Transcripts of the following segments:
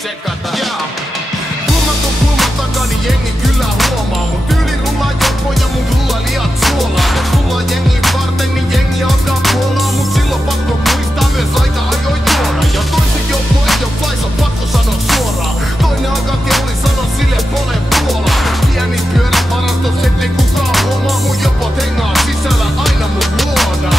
tsekata. Yeah. Kulmat on kulmat takani jengi kyllä huomaa.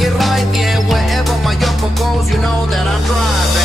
right, yeah. Wherever my yoko goes, you know that I'm driving.